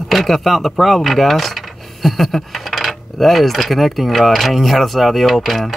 I think I found the problem, guys. that is the connecting rod hanging out of the side of the oil pan.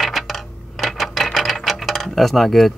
That's not good.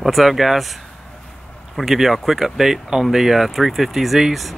What's up guys? I want to give you a quick update on the uh, 350Zs.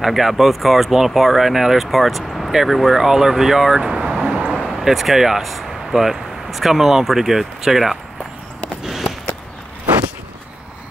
I've got both cars blown apart right now. There's parts everywhere, all over the yard. It's chaos, but it's coming along pretty good. Check it out.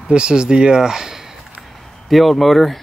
This is the uh, the old motor,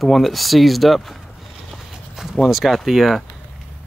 the one that's seized up, the one that's got the uh,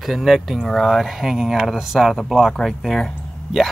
connecting rod hanging out of the side of the block right there. Yeah,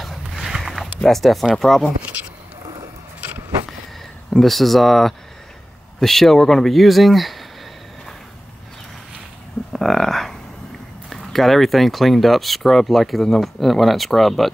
that's definitely a problem. And this is uh, the shell we're going to be using. Uh, got everything cleaned up, scrubbed like the well not scrubbed, but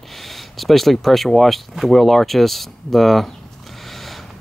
it's basically pressure washed the wheel arches, the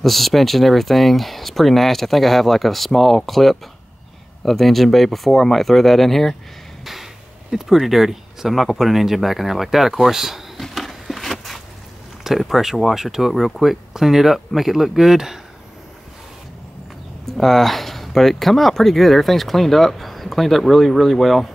the suspension, everything. It's pretty nasty. I think I have like a small clip of the engine bay before. I might throw that in here. It's pretty dirty, so I'm not gonna put an engine back in there like that, of course take the pressure washer to it real quick clean it up make it look good. Uh, but it come out pretty good. Everything's cleaned up cleaned up really really well.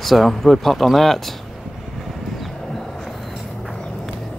So really pumped on that.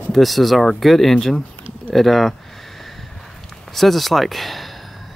This is our good engine. It uh, says it's like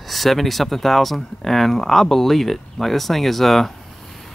70 something thousand and I believe it. Like this thing is uh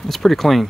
it's pretty clean.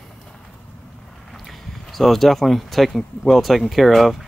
So it's definitely taken well taken care of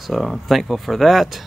so I'm thankful for that.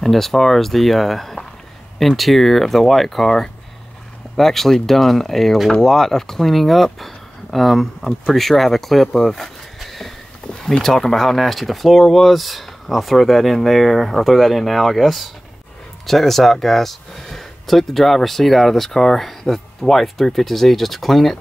And as far as the uh, interior of the white car, I've actually done a lot of cleaning up. Um, I'm pretty sure I have a clip of me talking about how nasty the floor was. I'll throw that in there, or throw that in now, I guess. Check this out, guys. Took the driver's seat out of this car, the white 350Z, just to clean it.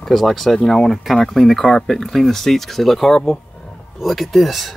Because like I said, you know, I want to kind of clean the carpet and clean the seats because they look horrible. Look at this.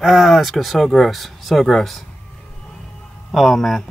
Ah, this it's so gross. So gross. Oh, man.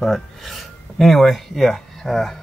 But anyway, yeah. Uh,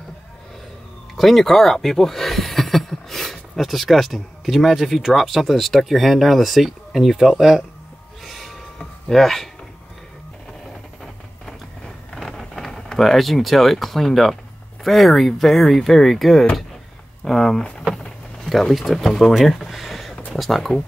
clean your car out, people. That's disgusting. Could you imagine if you dropped something and stuck your hand down the seat and you felt that? Yeah. But as you can tell, it cleaned up very, very, very good. Um, got at least a bone here. That's not cool.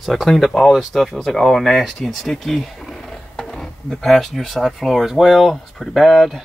So I cleaned up all this stuff. It was like all nasty and sticky. The passenger side floor as well. It's pretty bad.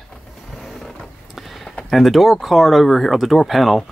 And the door card over here, or the door panel,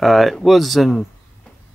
uh, it was in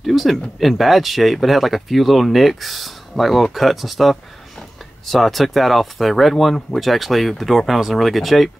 it was in, in bad shape, but it had like a few little nicks, like little cuts and stuff. So I took that off the red one, which actually the door panel was in really good shape.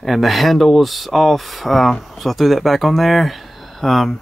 And the handle was off, uh, so I threw that back on there. Um,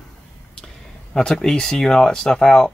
I took the ECU and all that stuff out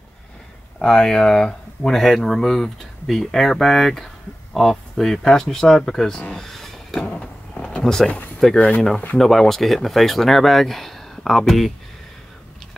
I uh, went ahead and removed the airbag off the passenger side because let's see figure you know nobody wants to get hit in the face with an airbag. I'll be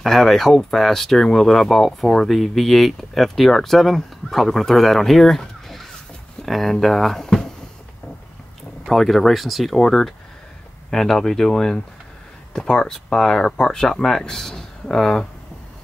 I have a Holdfast steering wheel that I bought for the V8 FD RX-7 I'm probably going to throw that on here. And uh, probably get a racing seat ordered. And I'll be doing the parts by our Part Shop Max uh,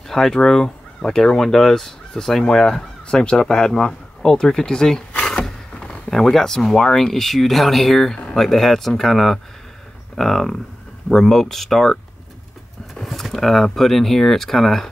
Hydro like everyone does it's the same way I, same setup I had my old 350Z. And we got some wiring issue down here. Like they had some kind of um, remote start uh, put in here. It's kind of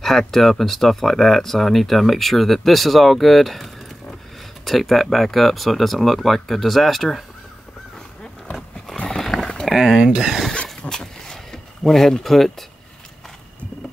hacked up and stuff like that. So I need to make sure that this is all good. Take that back up so it doesn't look like a disaster. And went ahead and put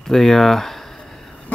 the uh,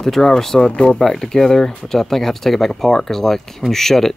the driver's side door back together, which I think I have to take it back apart because like when you shut it,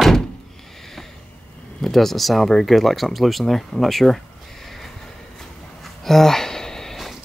it doesn't sound very good like something's loose in there. I'm not sure. Uh,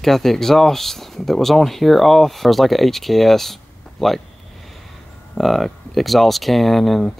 got the exhaust that was on here off. It was like a HKS like uh, exhaust can and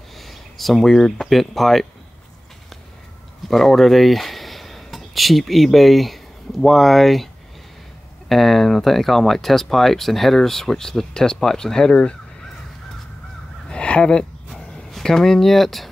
some weird bent pipe. But I ordered a cheap eBay Y and I think they call them like test pipes and headers which the test pipes and headers haven't come in yet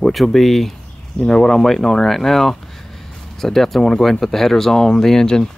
which will be, you know, what I'm waiting on right now. So I definitely want to go ahead and put the headers on the engine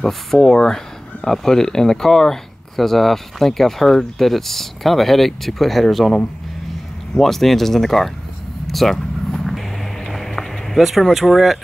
before I put it in the car because I think I've heard that it's kind of a headache to put headers on them once the engine's in the car. So that's pretty much where we're at.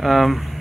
Um,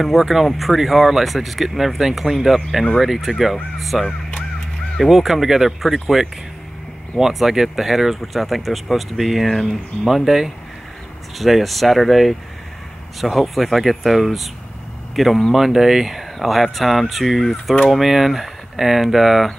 been working on them pretty hard, like I said, just getting everything cleaned up and ready to go. So it will come together pretty quick once I get the headers, which I think they're supposed to be in Monday. So today is Saturday. So hopefully if I get those, get them Monday, I'll have time to throw them in and uh,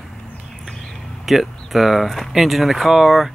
get the engine in the car.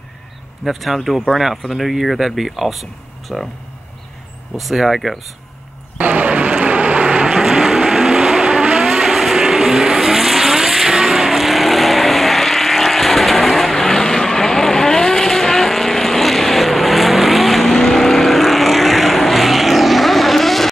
Enough time to do a burnout for the new year, that'd be awesome. So we'll see how it goes.